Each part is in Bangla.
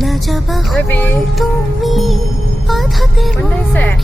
লাজাবা Baby. তুমি?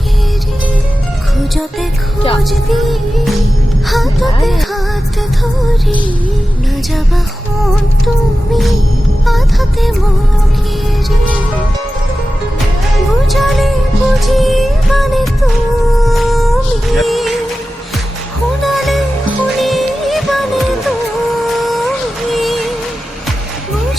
ঘেরি খোঁজতে খোঁজ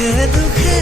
সুখে দুখে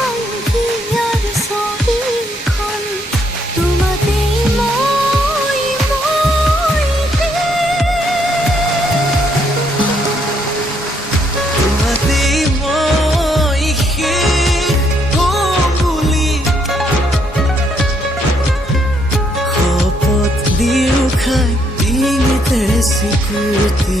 স্বীকৃতি।